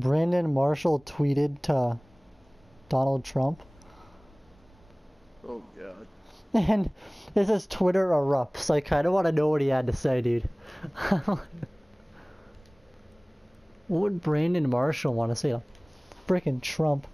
Brandon Marshall tweeted to Donald Trump, Oh god. and it says Twitter erupts. I kind of want to know what he had to say, dude. what would Brandon Marshall want to say to frickin' Trump?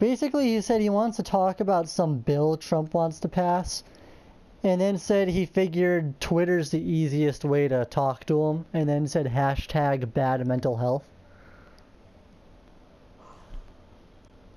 Basically, he said he wants to talk about some bill Trump wants to pass, and then said he figured Twitter's the easiest way to talk to him, and then said hashtag bad mental health.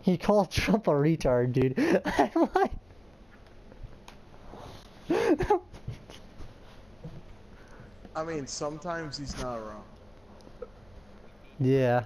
He called Trump a retard, dude. I'm like, I mean, sometimes he's not wrong. yeah.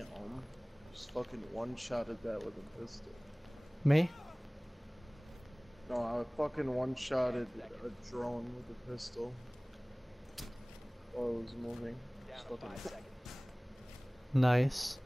Damn. Just fucking one-shotted that with a pistol. Me? No, I fucking one-shotted a drone with a pistol. While it was moving. Just fucking- Nice.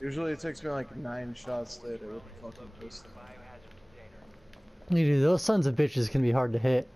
Usually it takes me like nine shots to hit with a fucking Located pistol. the biohazard container. Dude, those sons of bitches can be hard to hit.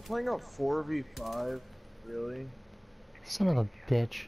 We're playing a 4v5? Really? Son of a bitch.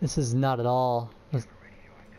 This is not at all a,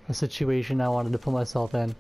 a situation I wanted to put myself in.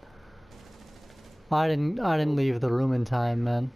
I didn't I didn't leave the room in time, man.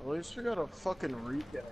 At least we got a fucking there.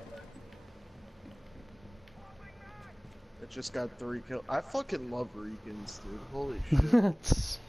It just got three kills. I fucking love Ricans, dude. Holy shit.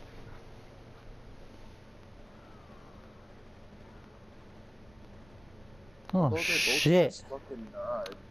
oh shit.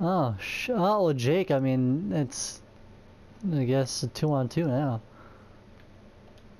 Oh sh oh well, Jake, I mean it's I guess a two on two now.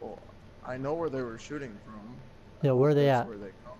Well, I know where they were shooting from. Yeah, where are they at? Where they come.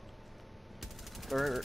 They're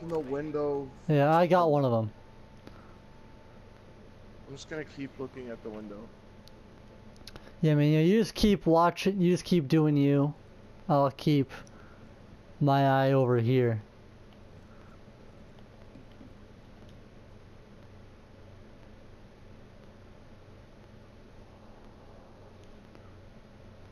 in the window. Yeah, I got one of them. I'm just gonna keep looking at the window. Yeah, I mean, you just keep watching, you just keep doing you. I'll keep my eye over here.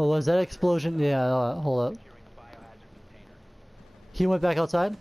Oh, was that explosion? Yeah, uh, hold up. Securing the biohazard container. He went back outside?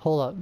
Hold up.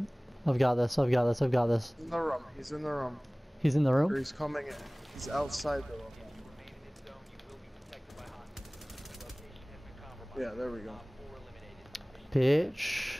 I've got this, I've got this, I've got this. He's in the room. He's in the room. He's in the Or room? he's coming in. He's outside the room. Remain in this zone. You will be detected by hostiles. Your location has been compromised. Yeah, there we go. Op 4 eliminated. Bitch.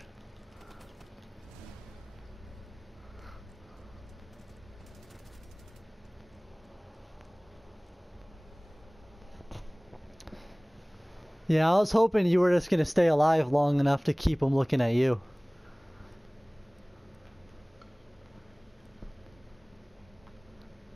Yeah, I was hoping you were just gonna stay alive long enough to keep him looking at you.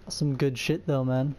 Some good shit though, man.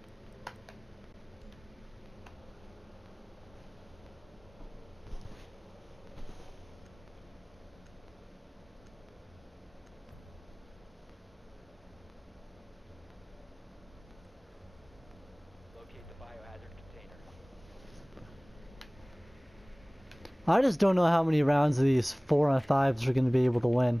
I just don't know how many rounds of these four on fives are gonna be able to win.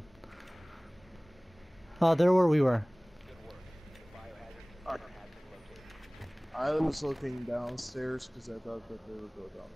Oh, there where we were. Good work. The biohazard container has been located. I was looking downstairs because I thought that they would go down.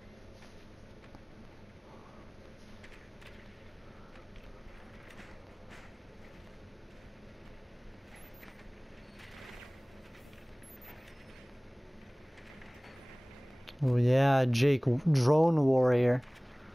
Oh yeah, Jake, drone warrior.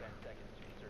Ten seconds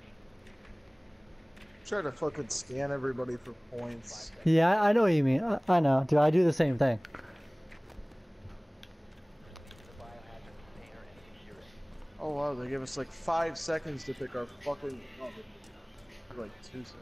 Try to fucking scan everybody for points. Yeah, I, know what you mean. I, I know, dude. I do the same thing. The biohazard container and secure it. Oh wow, they give us like five seconds to pick our fucking. Oh, like two seconds.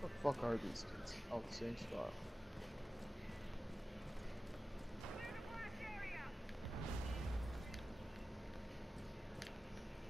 What the fuck are these dudes? Oh, same spot.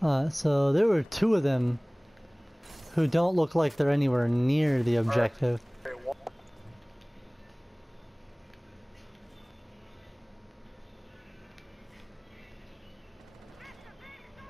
Uh, so there were two of them who don't look like they're anywhere near the objective.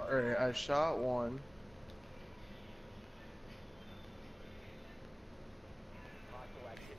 Alright, I shot one. Hostile activity.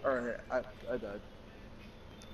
Securing the Alright, I, I died.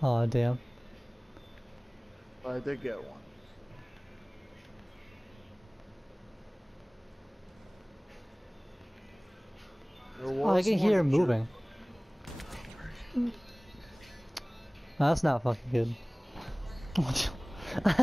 Oh damn. But I did get one. Oh, I can hear him moving. That's not fucking good. What?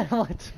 what?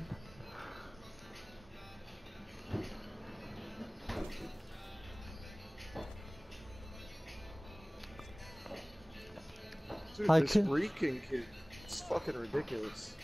Dude, I this Rican kid is fucking ridiculous.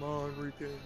Come on, Rican.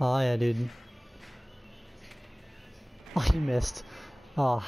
Oh yeah, dude. Oh, you missed. Oh.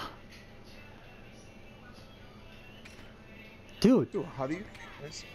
Dude, Dude, how do you missing?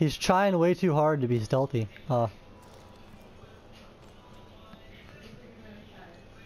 He's trying way too hard to be stealthy. Uh,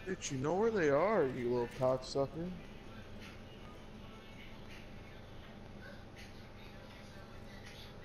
Bitch, you know where they are, you little cocksucker.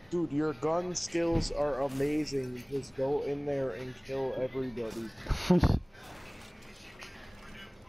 Dude, your gun skills are amazing. Just go in there and kill everybody.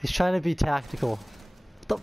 he's trying to be tactical. What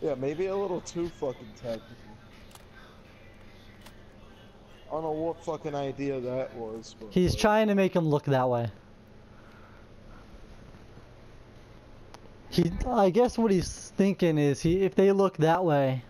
the- Yeah, maybe a little too fucking tactical. I don't know what fucking idea that was. But He's like, trying to make him look that way. He, I guess what he's thinking is he, if they look that way,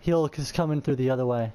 he'll just come in through the other way.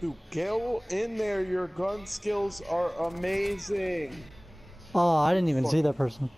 Dude, go in there. Your gun skills are amazing. Oh, I didn't even see Fuck. that person.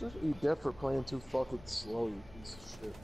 Just you dead for playing too fucking slow, you piece of shit.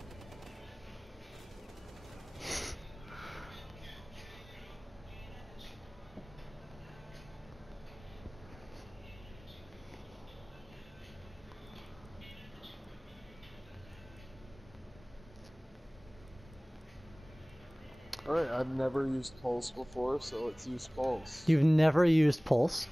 Alright, I've never used Pulse before, so let's use Pulse. You've never used Pulse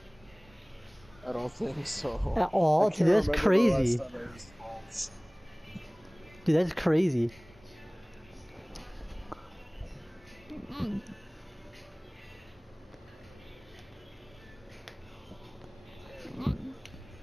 I don't think so. at all? Dude, that's remember the last crazy. time I used Pulse. Dude, that's crazy.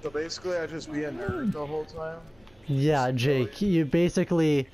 So basically, I just be a nerd the whole time. Yeah, Jake, you basically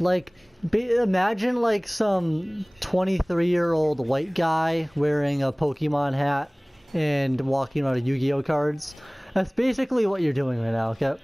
like ba- imagine like some 23-year-old white guy wearing a Pokemon hat and walking on Yu-Gi-Oh cards. That's basically what you're doing right now, okay?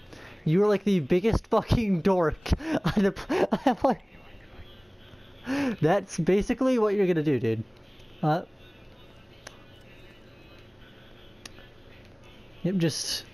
You're like the biggest fucking dork on the I'm like That's basically what you're gonna do, dude. Uh, yep, just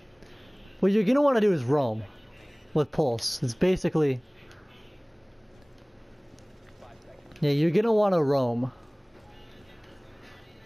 what you're gonna want to do is roam with pulse. It's basically yeah, you're gonna want to roam,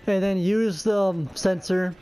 and then use the um, sensor.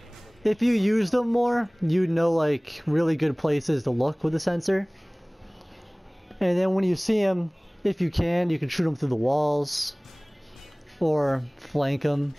If you use them more, you know like really good places to look with the sensor. And then when you see them, if you can, you can shoot them through the walls or flank them.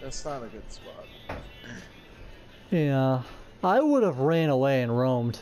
That's not a good spot. Yeah. I would have ran away and roamed.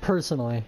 Personally.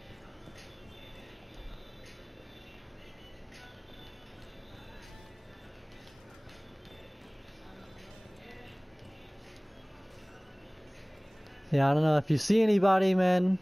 Yeah, I don't know if you see anybody, man.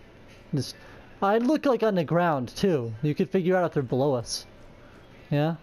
Just, I'd look like on the ground too. You could figure out if they're below us. Yeah.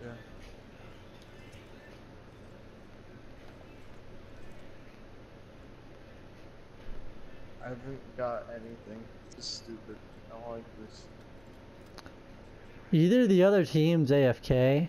Yeah. I haven't got anything. This is stupid. I don't like this. Either the other team's AFK,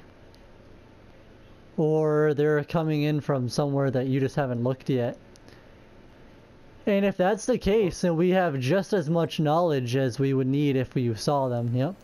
or they're coming in from somewhere that you just haven't looked yet. And if that's the case, then we have just as much knowledge as we would need if we saw them. Yep.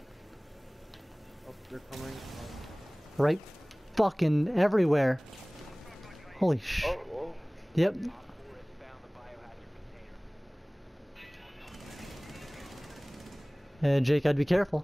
Oh, they're coming. Right fucking everywhere. Holy sh. Oh, oh. Yep. And Jake, I'd be careful.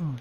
Oh.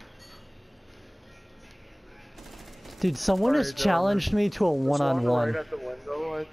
Dude, someone just challenged me to a one-on-one. Right window,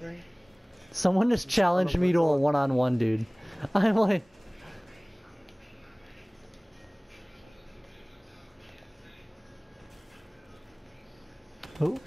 Someone just Just challenged me to a one-on-one, dude. I'm like, oh,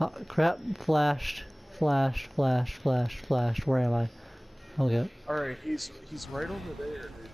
oh, crap! Flashed, flash, flash, flash, flash. Where am I? Okay. All right, he's he's right over there, dude.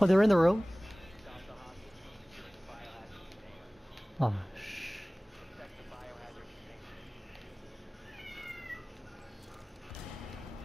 Oh, they're in the room. Stop the hostage. Secure the biohazard container. Oh, shh. Protect the biohazard container.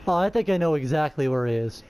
Oh, I think I know exactly where he is.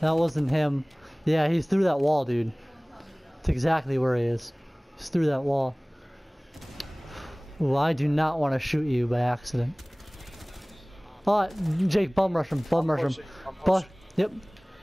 That wasn't him. Yeah, he's through that wall, dude. That's exactly where he is. He's through that wall. Ooh, I do not want to shoot you by accident. Oh, Jake, bum rush him, bum I'm rush him. pushing, I'm But, yep,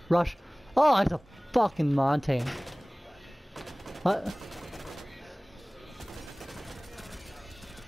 rush. Oh, it's a fucking Montagne. What?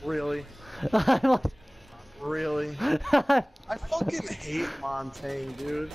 Really? Really? I fucking hate Montagne, dude.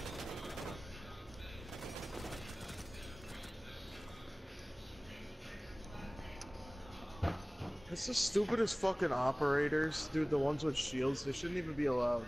It's the stupidest fucking operators, dude. The ones with shields, they shouldn't even be allowed.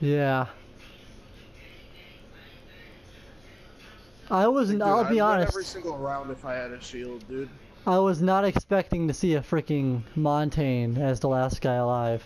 yeah. I wasn't. Dude, I'll be honest. Every single round if I had a shield, dude. I was not expecting to see a freaking Montagne as the last guy alive.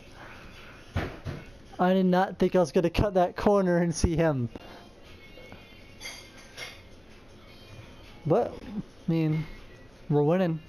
I did not think I was gonna cut that corner and see him. But, I mean, we're winning.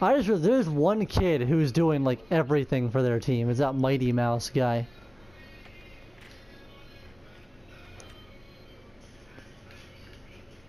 I just there's one kid who's doing like everything for their team. Is that Mighty Mouse guy?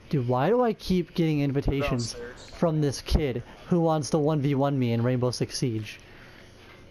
Dude, why do I keep getting invitations from this kid who wants to 1v1 me in Rainbow Six Siege?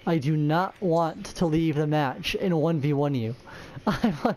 I do not want to leave the match and 1v1 you. I'm like,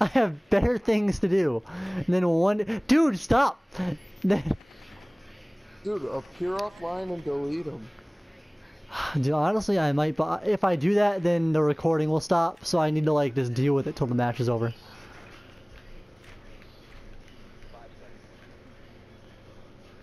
I have better things to do than one. Dude, stop! Dude, appear offline and delete them. Dude, honestly, I might. But if I do that, then the recording will stop. So I need to like just deal with it till the match is over.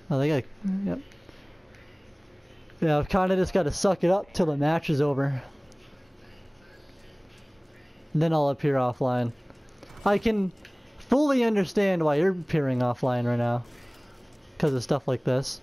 I think I. Yep. Yeah, I've kind of just got to suck it up till the match is over. And Then I'll appear offline. I can fully understand why you're appearing offline right now. Because of stuff like this.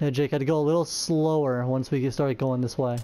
Yeah, Jake, I'd go a little slower once we get start going this way.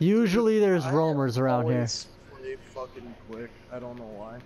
Usually there's I roamers around here. Play fucking quick. I don't know why.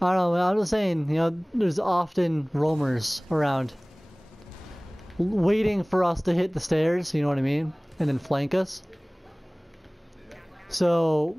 I don't know, I'm just saying, you know, there's often roamers around. Waiting for us to hit the stairs, you know what I mean? And then flank us. So,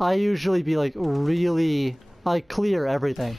I usually be like really, I clear everything.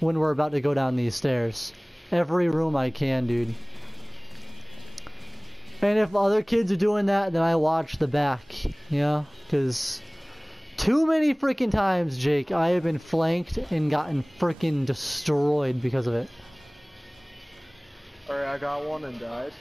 When we're about to go down these stairs. Every room I can, dude. And if other kids are doing that, then I watch the back, you know? Because too many freaking times, Jake, I have been flanked and gotten freaking destroyed because of it. Alright, I got one and died.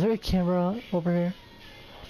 Is there a camera over here?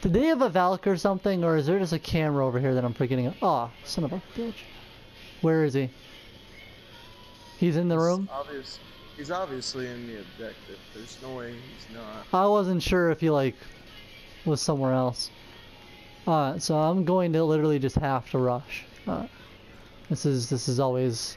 Did they have a Valk or something, or is there just a camera over here that I'm forgetting? Oh, son of a bitch. Where is he? He's in the He's room? Obvious. He's obviously in the objective. There's no way he's not. I wasn't sure if he, like, was somewhere else. Alright, so I'm going to literally just have to rush. Uh, this is, this is always,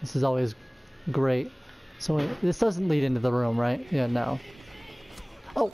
this is always great. So wait, this doesn't lead into the room, right? Yeah, no. Oh!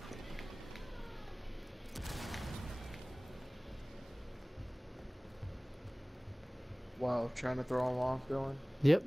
Wow, trying to throw him off, Dylan. Yep.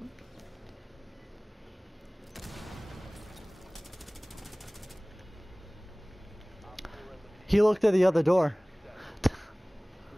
He looked at the other door.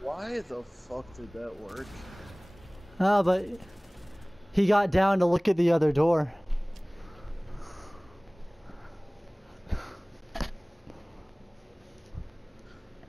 Why the fuck did that work? Ah, but he got down to look at the other door.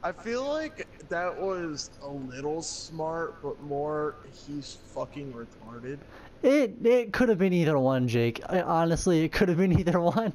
I feel like that was a little smart, but more he's fucking retarded. It it could have been either one, Jake. I, honestly, it could have been either one.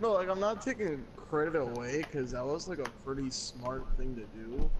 No, like I'm not taking credit away because that was like a pretty smart thing to do.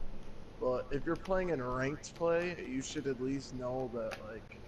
But if you're playing in ranked play, you should at least know that like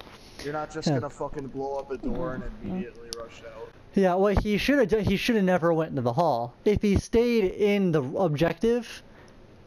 you're not just Yeah. gonna fucking blow up a door and immediately out. Yeah, well, he should have he should have never went into the hall. If he stayed in the objective,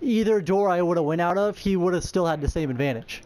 either door I would have went out of, he would have still had the same advantage.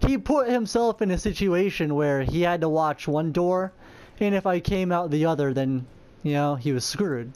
He put himself in a situation where he had to watch one door, and if I came out the other, then, you know, he was screwed.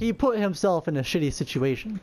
He put himself in a shitty situation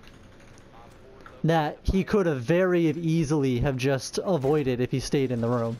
that he could have very easily have just avoided if he stayed in the room.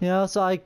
You know, so I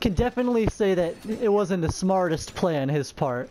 can definitely say that it wasn't the smartest play on his part.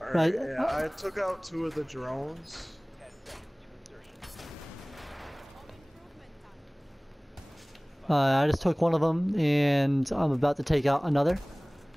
Alright, Right. yeah, I took out two of the drones. 10 seconds to insertion. Uh, I just took one of them, and I'm about to take out another.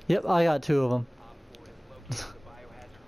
Yep, I got two of them. Op 4 has located the biohazard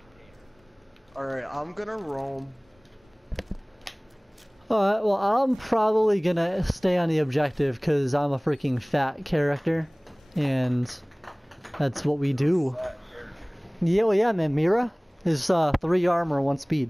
container. Alright, I'm gonna roam. Alright, well, I'm probably gonna stay on the objective because I'm a freaking fat character, and that's what we do. Yeah, well, yeah, man, Mira is uh, three armor, one speed.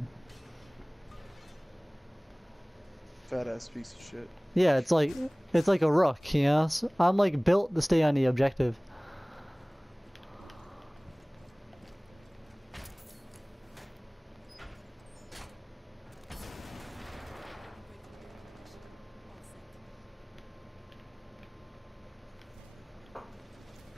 Fat ass piece of shit. Yeah, it's like it's like a rook, you know. So I'm like built to stay on the objective.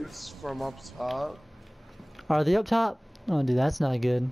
It's from up top. Are they up top? Oh, dude, that's not good.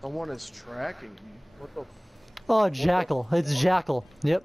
Someone is tracking me. What the? Oh, Jackal. It's Jackal. Yep.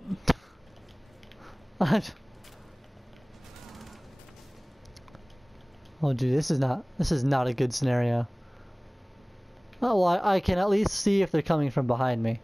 oh, dude, this is not this is not a good scenario. Oh, well, I, I can at least see if they're coming from behind me.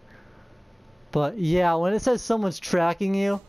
But yeah, when it says someone's tracking you,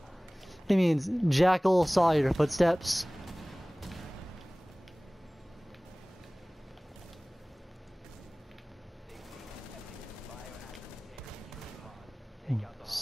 it means Jackal saw your footsteps.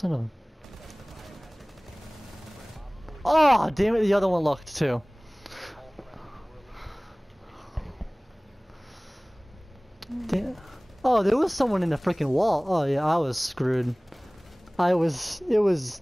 Of. Oh, damn it, the other one locked too. Damn. Oh, there was someone in the freaking wall. Oh yeah, I was screwed. I was, it was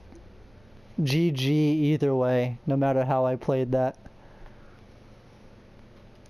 GG either way, no matter how I played that.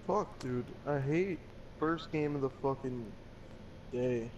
Fuck, dude. I hate first game of the fucking day.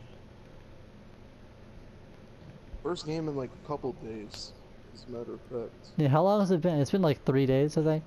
First game in like a couple days, as a matter of fact. Yeah, how long has it been? It's been like three days, I think.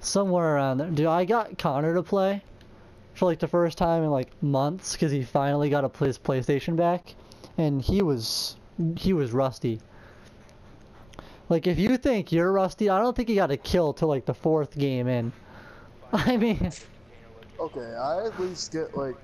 Somewhere around there. Dude, I got Connor to play for like the first time in like months because he finally got a his PlayStation back, and he was he was rusty. Like if you think you're rusty, I don't think he got a kill till like the fourth game in. I mean, Okay, I at least get like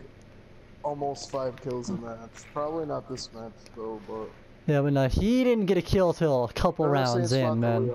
almost five kills in match. Probably not this match though, but yeah, but no, he didn't get a kill till a couple rounds in, we man.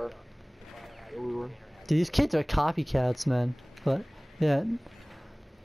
we. Dude, these kids are copycats, man. But yeah,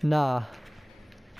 nah,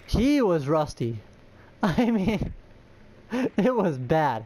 he was rusty. I mean, it was bad.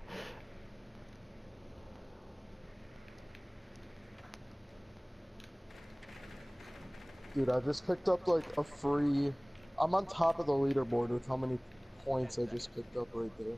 Dude, I just picked up like a free. I'm on top of the leaderboard with how many points I just picked up right there.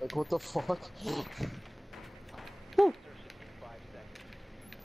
Like, what the fuck?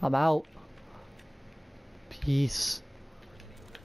I'm out. Peace.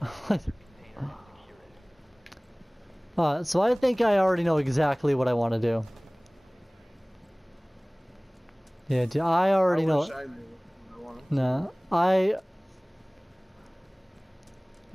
uh, so I think I already know exactly what I want to do. Yeah, I already I know. I knew what I wanted. No, I.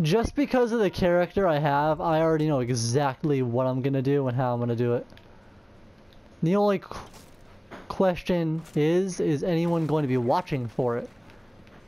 Just because of the character I have, I already know exactly what I'm gonna do and how I'm gonna do it. The only qu- question is, is anyone going to be watching for it?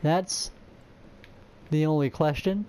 That's the only question.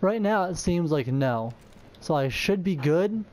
Right now, it seems like no. So I should be good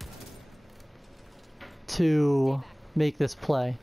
to make this play.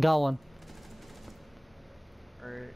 Got one. Alright.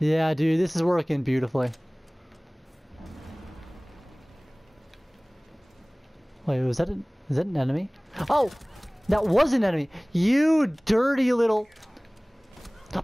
Yeah, dude, this is working beautifully. Wait, was that an, is that an enemy? Oh, that was an enemy. You dirty little.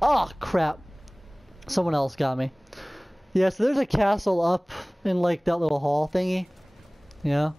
Oh crap! Someone else got me. Yeah, so there's a castle up in like that little hall thingy. Yeah.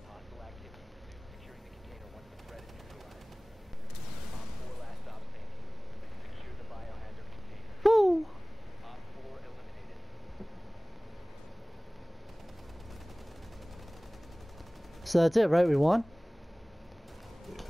So that's it, right? We won.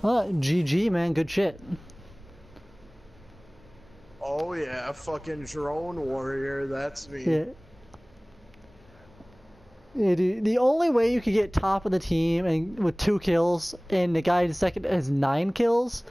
Uh, GG, man. Good shit. Oh yeah, fucking drone warrior. That's me. Yeah. Yeah, dude, the only way you could get top of the team and with two kills, and the guy in second has nine kills,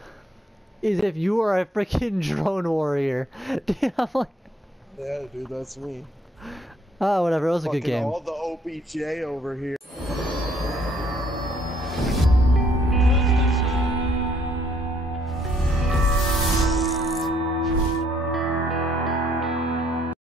is if you are a freaking drone warrior. Dude, I'm like, Yeah, dude, that's me. ah, whatever. It was a good game. all the OBJ over here.